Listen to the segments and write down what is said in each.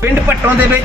ਪਿੰਡ ਭੱਟੋਂ ਦੇ ਵਿੱਚ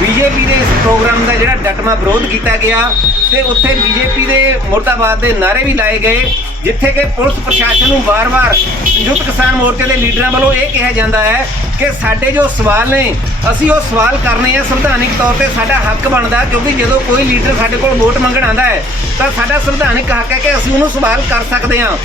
ਬੀਜੇਪੀ ਦੇ ਇਸ ਪ੍ਰੋਗਰਾਮ ਦਾ ਜਿਹੜਾ ਡਟਮਾ ਵਿਰੋਧ ਕੀਤਾ ਗਿਆ ਤੇ ਉੱਥੇ ਬੀਜੇਪੀ ਦੇ ਮੁਰਦਾਬਾਦ ਦੇ ਨਾਰੇ ਵੀ ਲਾਏ ਗਏ, ਜਿੱਥੇ ਕਿ ਪੁਲਿਸ ਪ੍ਰਸ਼ਾਸਨ ਨੂੰ ਵਾਰ-ਵਾਰ ਸੰਯੁਕਤ ਕਿਸਾਨ ਮੋਰਚੇ ਦੇ ਲੀਡਰਾਂ ਵੱਲੋਂ ਇਹ ਕਿਹਾ ਜਾਂਦਾ ਹੈ ਕਿ ਸਾਡੇ ਜੋ ਸਵਾਲ ਨੇ, ਅਸੀਂ ਉਹ ਸਵਾਲ ਕਰਨੇ ਆ ਸੰਵਿਧਾਨਿਕ ਤੌਰ ਤੇ ਸਾਡਾ ਹੱਕ ਬਣਦਾ, ਕਿਉਂਕਿ ਜਦੋਂ ਕੋਈ ਲੀਡਰ ਸਾਡੇ ਕੋਲ ਵੋਟ ਮੰਗਣ ਆਂਦਾ ਹੈ, ਤਾਂ ਸਾਡਾ ਸੰਵਿਧਾਨਿਕ ਹੱਕ ਹੈ ਕਿ ਅਸੀਂ ਉਹਨੂੰ ਸਵਾਲ ਕਰ ਸਕਦੇ ਹਾਂ।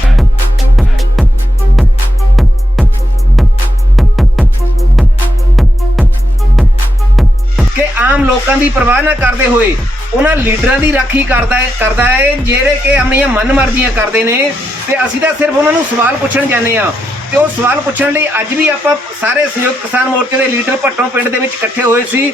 ਕਿ ਆਮ ਲੋਕਾਂ ਦੀ ਪਰਵਾਹ ਨਾ ਕਰਦੇ ਹੋਏ ਉਹਨਾਂ ਲੀਡਰਾਂ ਦੀ ਰਾਖੀ ਕਰਦਾ ਹੈ ਕਰਦਾ ਹੈ, ਜਿਹੜੇ ਕਿ ਆਪਣੀਆਂ ਮਨਮਰਜ਼ੀਆਂ ਕਰਦੇ ਨੇ। ਤੇ ਅਸੀਂ ਤਾਂ ਸਿਰਫ ਉਹਨਾਂ ਨੂੰ ਸਵਾਲ ਪੁੱਛਣ ਜਾਂਦੇ ਆ ਤੇ ਉਹ ਸਵਾਲ ਪੁੱਛਣ ਲਈ ਅੱਜ ਵੀ ਆਪਾਂ ਸਾਰੇ ਸੰਯੁਕਤ ਕਿਸਾਨ ਮੋਰਚੇ ਦੇ ਲੀਡਰ ਭੱਟੋਂ ਪਿੰਡ ਦੇ ਵਿੱਚ ਇਕੱਠੇ ਹੋਏ ਸੀ।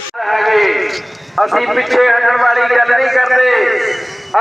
ਅਸੀਂ ਪਿੱਛੇ ਹਟਣ ਵਾਲੀ ਗੱਲ ਨਹੀਂ ਕਰਦੇ।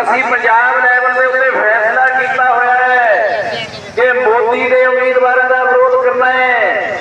ਅਸੀਂ ਪੰਜਾਬ ਲੈਵਲ ਦੇ ਉੱਤੇ ਫੈਸਲਾ ਕੀਤਾ ਹੋਇਆ ਹੈ ਕਿ ਮੋਦੀ ਦੇ ਉਮੀਦਵਾਰਾਂ ਦਾ ਵਿਰੋਧ ਕਰਨਾ ਹੈ।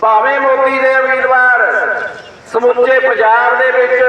ਭਾਵੇਂ ਮੋਦੀ ਦੇ ਉਮੀਦਵਾਰ ਸਮੁੱਚੇ ਪੰਜਾਬ ਦੇ ਵਿੱਚ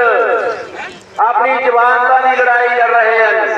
ਆਪਣੀ ਜਵਾਨਤਾ ਦੀ ਲੜਾਈ ਲੜ ਰਹੇ ਹਨ।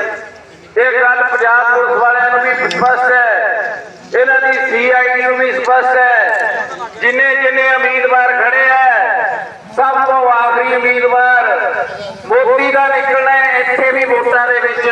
ਇਹ ਗੱਲ ਪੰਜਾਬ ਪੁਲਿਸ ਵਾਲਿਆਂ ਨੂੰ ਵੀ ਸਪਸ਼ਟ ਹੈ। ਇਹਨਾਂ ਦੀ ਸੀਆਈਡੀ ਨੂੰ ਵੀ ਸਪਸ਼ਟ ਹੈ। ਜਿੰਨੇ ਜਿੰਨੇ ਉਮੀਦਵਾਰ ਖੜੇ ਹੈ ਸਭ ਤੋਂ ਆਖਰੀ ਉਮੀਦਵਾਰ ਮੋਦੀ ਦਾ ਨਿਕਲਣਾ ਹੈ, ਇੱਥੇ ਵੀ ਵੋਟਾਂ ਦੇ ਵਿੱਚ।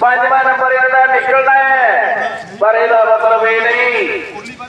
ਪੰਜਵਾਂ ਨੰਬਰ ਇਹਨਾਂ ਦਾ ਨਿਕਲਣਾ ਹੈ। ਪਰ ਇਹਦਾ ਮਤਲਬ ਇਹ ਨਹੀਂ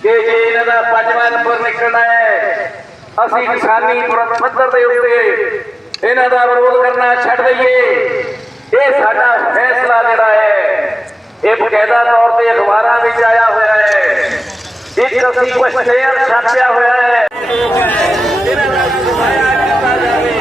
ਕਿ ਜੇ ਇਹਨਾਂ ਦਾ ਪੰਜਵਾਂ ਨੰਬਰ ਨਿਕਲਣਾ ਹੈ, ਅਸੀਂ ਕਿਸਾਨੀ ਪੱਧਰ ਦੇ ਉੱਤੇ ਇਹਨਾਂ ਦਾ ਵਿਰੋਧ ਕਰਨਾ ਛੱਡ ਦਈਏ। ਇਹ ਸਾਡਾ ਫੈਸਲਾ ਜਿਹੜਾ ਹੈ, ਇਹ ਬਕਾਇਦਾ ਤੌਰ ਤੇ ਅਖਬਾਰਾਂ ਵਿੱਚ ਆਇਆ ਹੋਇਆ ਹੈ। ਇੱਕ ਅਸੀਂ ਕੁਝ ਸ਼ੇਅਰ ਛਾਪਿਆ ਹੋਇਆ ਹੈ ਇਹਨਾਂ ਦਾ ਸੁਭਾਇਆ ਕੀਤਾ ਜਾਵੇ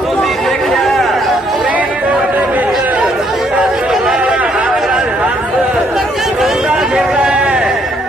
ਤੁਸੀਂ ਦੇਖਿਆ ਫਰੀਦਕੋਟ ਦੇ ਵਿੱਚ ਸਰਦਾਰ ਹਾਕਰਾਜ ਹੰਸ ਰੋਂਦਾ ਫਿਰਦਾ ਹੈ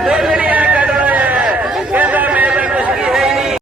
ਬੇਲੜੀਆਂ ਕੱਢ ਰਿਹਾ ਹੈ ਕਹਿੰਦਾ ਮੈਂ ਤਾਂ ਕੁਛ ਕੀ ਹੈ ਹੀ ਨਹੀਂ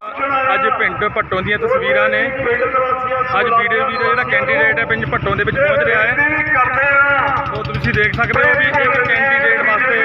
ਅੱਜ ਪਿੰਡ ਭੱਟੋਂ ਦੀਆਂ ਤਸਵੀਰਾਂ ਨੇ। ਅੱਜ ਬੀਜੇਪੀ ਦਾ ਜਿਹੜਾ ਕੈਂਡੀਡੇਟ ਹੈ, ਪਿੰਡ ਭੱਟੋਂ ਦੇ ਵਿੱਚ ਪਹੁੰਚ ਰਿਹਾ ਹੈ। ਉਹ ਤੁਸੀਂ ਦੇਖ ਸਕਦੇ ਹੋ ਵੀ ਇੱਕ ਕੈਂਡੀਡੇਟ ਵਾਸਤੇ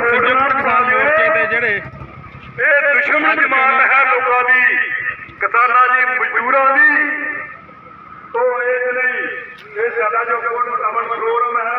ਸੰਯੁਕਤ ਕਿਸਾਨ ਮੋਰਚੇ ਦੇ ਜਿਹੜੇ ਇਹ ਦੁਸ਼ਮਣ ਜਮਾਤ ਹੈ ਲੋਕਾਂ ਦੀ, ਕਿਸਾਨਾਂ ਦੀ, ਮਜ਼ਦੂਰਾਂ ਦੀ। ਤੋਂ ਇਹ ਨਹੀਂ, ਇਹ ਸਾਡਾ ਜੋ ਗਵਰਨਮੈਂਟ ਅਮਨ ਪ੍ਰੋਗਰਾਮ ਹੈ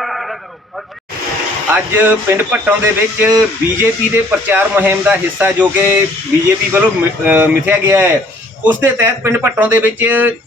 ਅੱਜ ਪਿੰਡ ਭੱਟੋਂ ਦੇ ਵਿੱਚ ਬੀਜੇਪੀ ਦੇ ਪ੍ਰਚਾਰ ਮੁਹਿੰਮ ਦਾ ਹਿੱਸਾ ਜੋ ਕਿ ਬੀਜੇਪੀ ਵੱਲੋਂ ਮਿ- ਮਿਥਿਆ ਗਿਆ ਹੈ। ਉਸ ਦੇ ਤਹਿਤ ਪਿੰਡ ਭੱਟੋਂ ਦੇ ਵਿੱਚ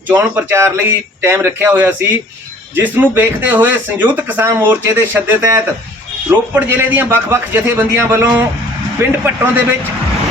ਚੋਣ ਪ੍ਰਚਾਰ ਲਈ ਟਾਈਮ ਰੱਖਿਆ ਹੋਇਆ ਸੀ, ਜਿਸ ਨੂੰ ਵੇਖਦੇ ਹੋਏ ਸੰਯੁਕਤ ਕਿਸਾਨ ਮੋਰਚੇ ਦੇ ਛੱਦੇ ਤਹਿਤ ਰੋਪੜ ਜ਼ਿਲ੍ਹੇ ਦੀਆਂ ਵੱਖ-ਵੱਖ ਜਥੇਬੰਦੀਆਂ ਵੱਲੋਂ ਪਿੰਡ ਭੱਟੋਂ ਦੇ ਵਿੱਚ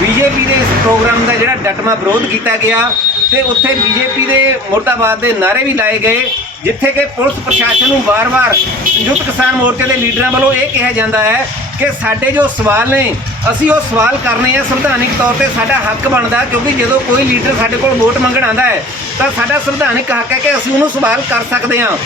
ਬੀਜੇਪੀ ਦੇ ਇਸ ਪ੍ਰੋਗਰਾਮ ਦਾ ਜਿਹੜਾ ਡਟਮਾ ਵਿਰੋਧ ਕੀਤਾ ਗਿਆ। ਤੇ ਉੱਥੇ ਬੀਜੇਪੀ ਦੇ ਮੁਰਦਾਬਾਦ ਦੇ ਨਾਰੇ ਵੀ ਲਾਏ ਗਏ, ਜਿੱਥੇ ਕਿ ਪੁਲਿਸ ਪ੍ਰਸ਼ਾਸਨ ਨੂੰ ਵਾਰ-ਵਾਰ ਸੰਯੁਕਤ ਕਿਸਾਨ ਮੋਰਚੇ ਦੇ ਲੀਡਰਾਂ ਵੱਲੋਂ ਇਹ ਕਿਹਾ ਜਾਂਦਾ ਹੈ ਕਿ ਸਾਡੇ ਜੋ ਸਵਾਲ ਨੇ, ਅਸੀਂ ਉਹ ਸਵਾਲ ਕਰਨੇ ਆ ਸੰਵਿਧਾਨਿਕ ਤੌਰ ਤੇ ਸਾਡਾ ਹੱਕ ਬਣਦਾ, ਕਿਉਂਕਿ ਜਦੋਂ ਕੋਈ ਲੀਡਰ ਸਾਡੇ ਕੋਲ ਵੋਟ ਮੰਗਣ ਆਂਦਾ ਹੈ, ਤਾਂ ਸਾਡਾ ਸੰਵਿਧਾਨਿਕ ਹੱਕ ਹੈ ਕਿ ਅਸੀਂ ਉਹਨੂੰ ਸਵਾਲ ਕਰ ਸਕਦੇ ਹਾਂ।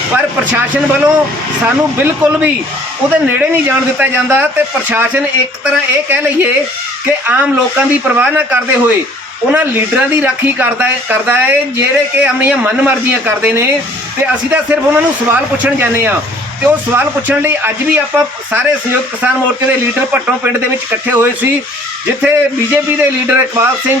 ਪਰ ਪ੍ਰਸ਼ਾਸਨ ਵੱਲੋਂ ਸਾਨੂੰ ਬਿਲਕੁਲ ਵੀ ਉਹਦੇ ਨੇੜੇ ਨਹੀਂ ਜਾਣ ਦਿੱਤਾ ਜਾਂਦਾ ਤੇ ਪ੍ਰਸ਼ਾਸਨ ਇੱਕ ਤਰ੍ਹਾਂ ਇਹ ਕਹਿ ਲਈਏ ਕਿ ਆਮ ਲੋਕਾਂ ਦੀ ਪਰਵਾਹ ਨਾ ਕਰਦੇ ਹੋਏ ਉਹਨਾਂ ਲੀਡਰਾਂ ਦੀ ਰਾਖੀ ਕਰਦਾ ਹੈ ਕਰਦਾ ਹੈ, ਜਿਹੜੇ ਕਿ ਆਪਣੀਆਂ ਮਨਮਰਜ਼ੀਆਂ ਕਰਦੇ ਨੇ। ਤੇ ਅਸੀਂ ਤਾਂ ਸਿਰਫ ਉਹਨਾਂ ਨੂੰ ਸਵਾਲ ਪੁੱਛਣ ਜਾਂਦੇ ਆ ਤੇ ਉਹ ਸਵਾਲ ਪੁੱਛਣ ਲਈ ਅੱਜ ਵੀ ਆਪਾਂ ਸਾਰੇ ਸੰਯੁਕਤ ਕਿਸਾਨ ਮੋਰਚੇ ਦੇ ਲੀਡਰ ਭੱਟੋਂ ਪਿੰਡ ਦੇ ਵਿੱਚ ਇਕੱਠੇ ਹੋਏ ਸੀ, ਜਿੱਥੇ ਬੀਜੇਪੀ ਦੇ ਲੀਡਰ ਇਕਬਾਲ ਸਿੰਘ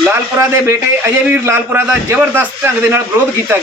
ਲਾਲਪੁਰਾ ਦੇ ਬੇਟੇ ਅਜੇ ਵੀ ਲਾਲਪੁਰਾ ਦਾ ਜ਼ਬਰਦਸਤ ਢੰਗ ਦੇ ਨਾਲ ਵਿਰੋਧ ਕੀਤਾ ਗਿਆ।